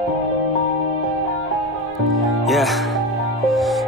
Yeah.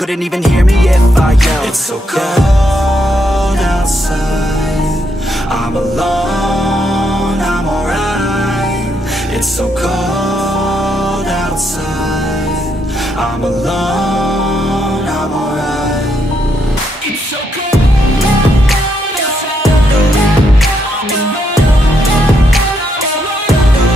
Couldn't even hear me if I yelled. It's so cold